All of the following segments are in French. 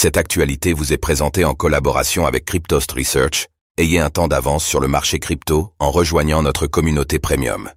Cette actualité vous est présentée en collaboration avec Cryptost Research. Ayez un temps d'avance sur le marché crypto en rejoignant notre communauté premium.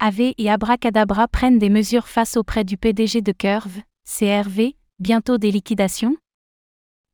AV et Abracadabra prennent des mesures face auprès du PDG de Curve, CRV, bientôt des liquidations?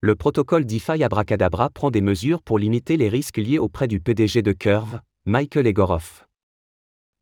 Le protocole DeFi Abracadabra prend des mesures pour limiter les risques liés auprès du PDG de Curve, Michael Egorov.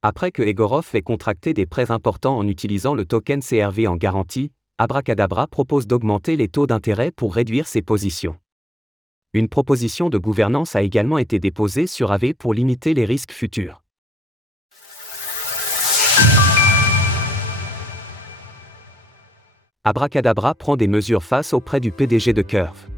Après que Egorov ait contracté des prêts importants en utilisant le token CRV en garantie, Abracadabra propose d'augmenter les taux d'intérêt pour réduire ses positions. Une proposition de gouvernance a également été déposée sur AV pour limiter les risques futurs. Abracadabra prend des mesures face auprès du PDG de Curve.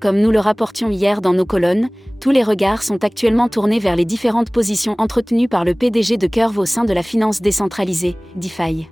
Comme nous le rapportions hier dans nos colonnes, tous les regards sont actuellement tournés vers les différentes positions entretenues par le PDG de Curve au sein de la finance décentralisée, DeFi.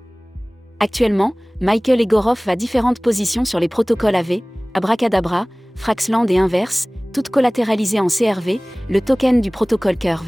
Actuellement, Michael Egorov a différentes positions sur les protocoles AV, Abracadabra, Fraxland et Inverse, toutes collatéralisées en CRV, le token du protocole Curve.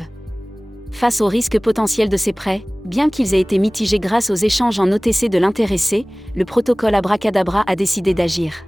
Face au risque potentiel de ces prêts, bien qu'ils aient été mitigés grâce aux échanges en OTC de l'intéressé, le protocole Abracadabra a décidé d'agir.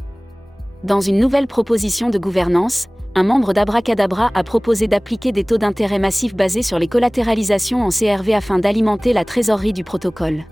Dans une nouvelle proposition de gouvernance, un membre d'Abracadabra a proposé d'appliquer des taux d'intérêt massifs basés sur les collatéralisations en CRV afin d'alimenter la trésorerie du protocole.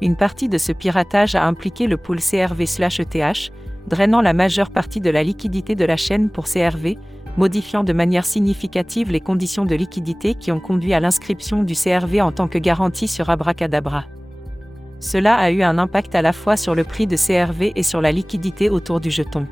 Une partie de ce piratage a impliqué le pool CRV/ETH, drainant la majeure partie de la liquidité de la chaîne pour CRV, modifiant de manière significative les conditions de liquidité qui ont conduit à l'inscription du CRV en tant que garantie sur Abracadabra. Cela a eu un impact à la fois sur le prix de CRV et sur la liquidité autour du jeton.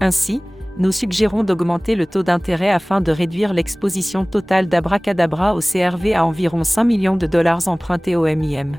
Ainsi, nous suggérons d'augmenter le taux d'intérêt afin de réduire l'exposition totale d'Abracadabra au CRV à environ 5 millions de dollars empruntés au MIM.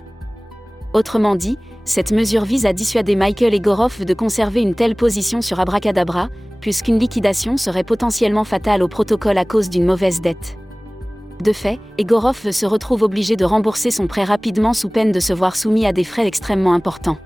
Autrement dit, cette mesure vise à dissuader Michael Egorov de conserver une telle position sur Abracadabra, puisqu'une liquidation serait potentiellement fatale au protocole à cause d'une mauvaise dette. De fait, Egorov se retrouve obligé de rembourser son prêt rapidement sous peine de se voir soumis à des frais extrêmement importants.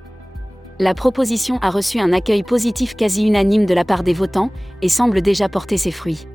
La proposition a reçu un accueil positif quasi unanime de la part des votants, et semble déjà porter ses fruits.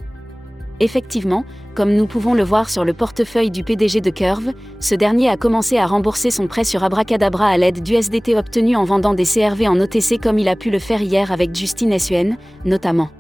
Effectivement, comme nous pouvons le voir sur le portefeuille du PDG de Curve, ce dernier a commencé à rembourser son prêt sur Abracadabra à l'aide d'USDT obtenu en vendant des CRV en OTC comme il a pu le faire hier avec Justine SUN, notamment.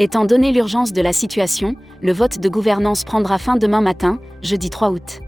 Étant donné l'urgence de la situation, le vote de gouvernance prendra fin demain matin, jeudi 3 août.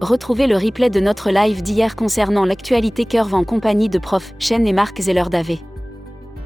Retrouvez le replay de notre live d'hier concernant l'actualité Curve en compagnie de Prof. Chen et Marc Zeller d'AV.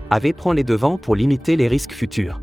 AV prend les devants pour limiter les risques futurs.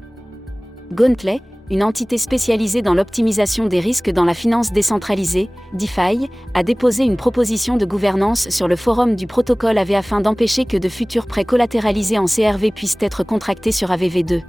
Gauntlet, une entité spécialisée dans l'optimisation des risques dans la finance décentralisée, DeFi, a déposé une proposition de gouvernance sur le forum du protocole AV afin d'empêcher que de futurs prêts collatéralisés en CRV puissent être contractés sur AVV2.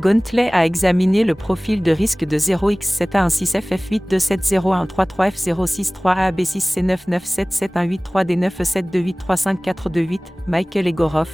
Gauntlet a examiné le profil de risque de 0x7A16273F82703AB6C9977183D972835428 Michael Egorov,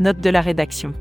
note de la rédaction.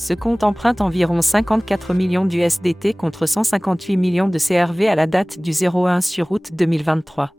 Ce compte emprunte environ 54 millions d'USDT contre 158 millions de CRV à la date du 01 sur août 2023.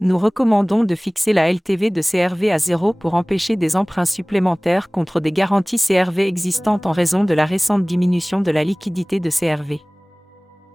Nous recommandons de fixer la LTV de CRV à zéro pour empêcher des emprunts supplémentaires contre des garanties CRV existantes en raison de la récente diminution de la liquidité de CRV.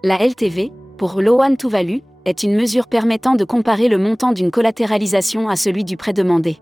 La LTV, pour Low One to Value, est une mesure permettant de comparer le montant d'une collatéralisation à celui du prêt demandé.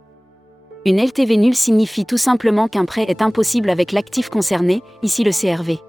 Une LTV nulle signifie tout simplement qu'un prêt est impossible avec l'actif concerné, ici le CRV.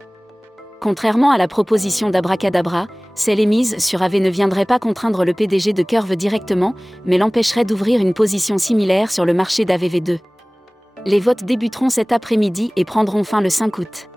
Contrairement à la proposition d'Abracadabra, celle émise sur AV ne viendrait pas contraindre le PDG de Curve directement, mais l'empêcherait d'ouvrir une position similaire sur le marché d'AVV2. Les votes débuteront cet après-midi et prendront fin le 5 août.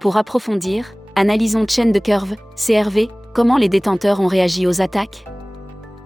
Pour approfondir, analysons chaîne de Curve, CRV, comment les détenteurs ont réagi aux attaques